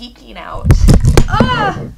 geeking out. Ah!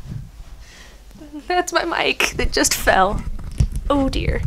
That's my mic that just fell. Oh dear.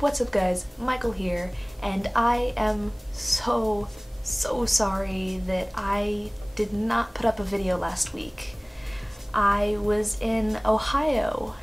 What's up guys, Michael here, and I am so, so sorry that I did not put up a video last week. I was in Ohio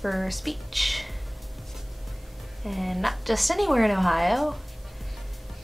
for speech. And not just anywhere in Ohio,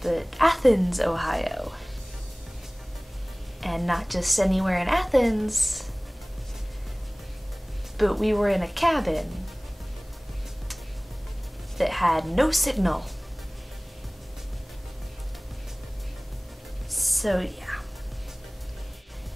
but Athens, Ohio. And not just anywhere in Athens, but we were in a cabin that had no signal. So yeah.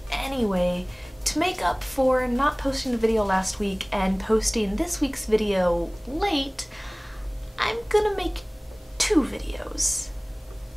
Anyway, to make up for not posting a video last week and posting this week's video late, I'm gonna make two videos.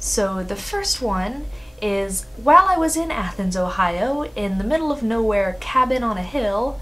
So the first one is while I was in Athens, Ohio, in the middle of nowhere cabin on a hill,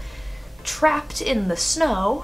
trapped in the snow,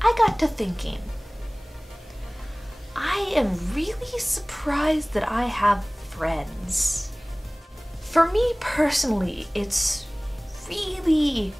I got to thinking. I am really surprised that I have friends. For me personally, it's really,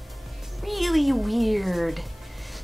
really weird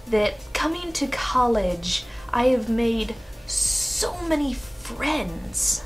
that coming to college, I have made so many friends.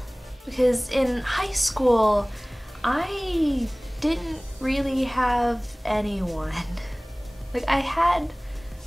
Because in high school, I didn't really have anyone. Like, I had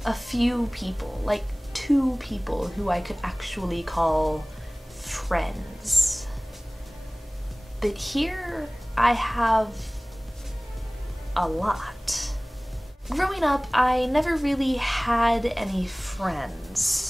a few people, like two people who I could actually call friends. But here, I have a lot. Growing up, I never really had any friends.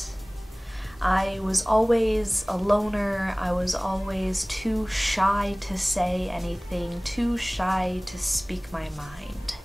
I was always a loner, I was always too shy to say anything, too shy to speak my mind.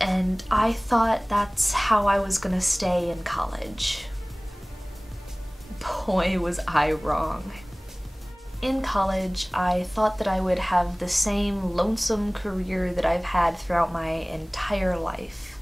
And I thought that's how I was gonna stay in college. Boy, was I wrong in college, I thought that I would have the same lonesome career that I've had throughout my entire life.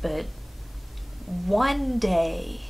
But one day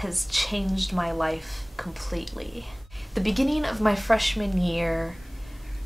has changed my life completely. The beginning of my freshman year,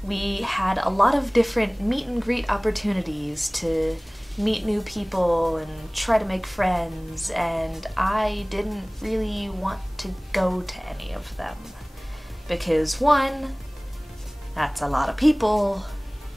we had a lot of different meet and greet opportunities to meet new people and try to make friends, and I didn't really want to go to any of them because one, that's a lot of people,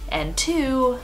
and two,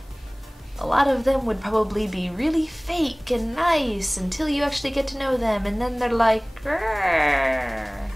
a lot of them would probably be really fake and nice until you actually get to know them, and then they're like, Grr.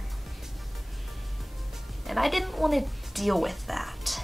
and I didn't want to deal with that.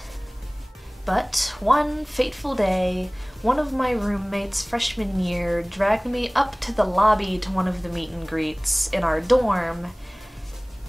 But one fateful day, one of my roommates freshman year dragged me up to the lobby to one of the meet and greets in our dorm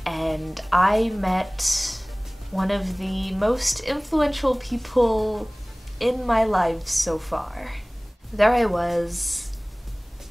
and I met one of the most influential people in my life so far. There I was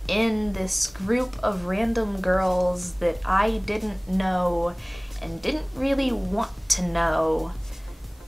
in this group of random girls that I didn't know and didn't really want to know,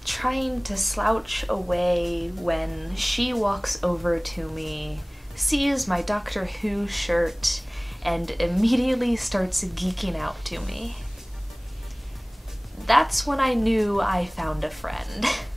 trying to slouch away when she walks over to me, sees my Doctor Who shirt, and immediately starts geeking out to me that's when I knew I found a friend.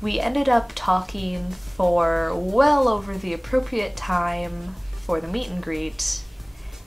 we ended up talking for well over the appropriate time for the meet and greet.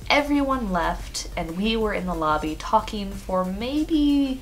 Everyone left, and we were in the lobby talking for maybe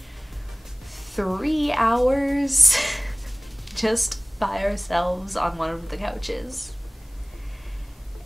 three hours just by ourselves on one of the couches.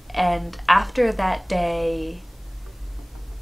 And after that day,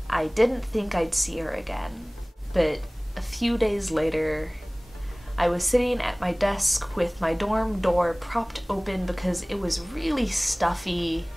I didn't think I'd see her again. But a few days later, I was sitting at my desk with my dorm door propped open because it was really stuffy,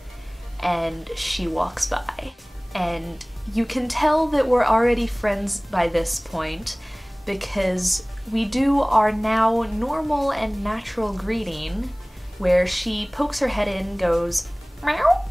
and she walks by. And you can tell that we're already friends by this point because we do our now normal and natural greeting where she pokes her head in, goes meow,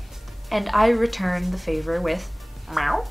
and I return the favor with meow.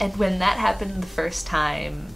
And when that happened the first time,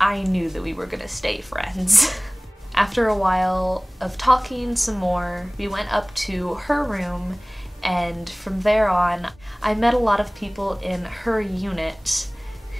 I knew that we were gonna stay friends. After a while of talking some more, we went up to her room and from there on, I met a lot of people in her unit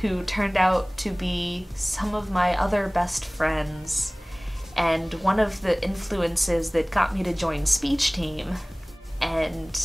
who turned out to be some of my other best friends and one of the influences that got me to join speech team. And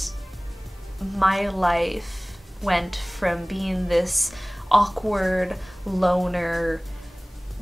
my life went from being this awkward loner,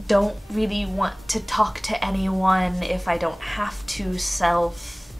don't really want to talk to anyone if I don't have to self,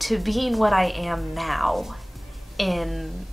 to being what I am now in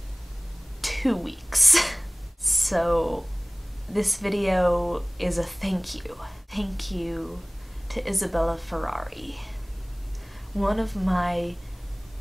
two weeks. so this video is a thank you. Thank you to Isabella Ferrari, one of my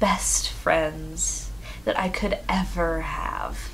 best friends that I could ever have.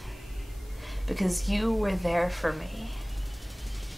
Because you were there for me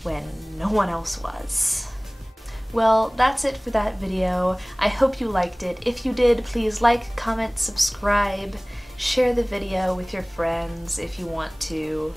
when no one else was. Well, that's it for that video. I hope you liked it. If you did, please like, comment, subscribe, share the video with your friends if you want to,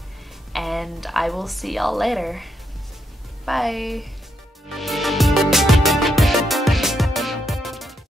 and I will see y'all later. Bye!